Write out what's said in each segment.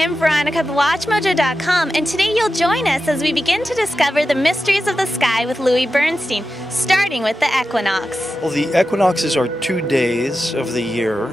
I'm Veronica, TheWatchMojo.com, and today you'll join us as we begin to discover the mysteries of the sky with Louis Bernstein, starting with the equinox. Well, the equinoxes are two days of the year,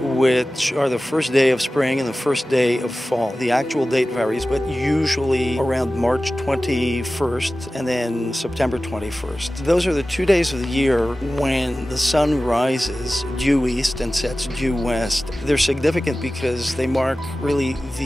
which are the first day of spring and the first day of fall. The actual date varies, but usually around March 21st and then September 21st. Those are the two days of the year when the sun rises due east and sets due west. They're significant because they mark really the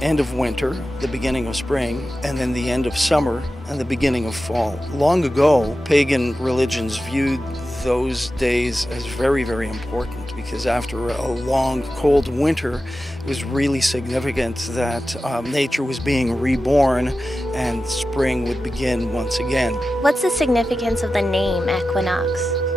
end of winter, the beginning of spring, and then the end of summer and the beginning of fall. Long ago, pagan religions viewed those days as very, very important because after a long, cold winter, it was really significant that um, nature was being reborn and spring would begin once again. What's the significance of the name equinox?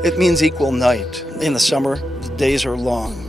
It means equal night. In the summer, the days are long the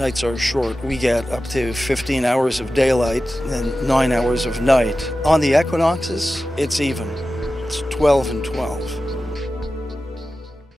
nights are short. We get up to 15 hours of daylight and 9 hours of night. On the equinoxes, it's even. It's 12 and 12.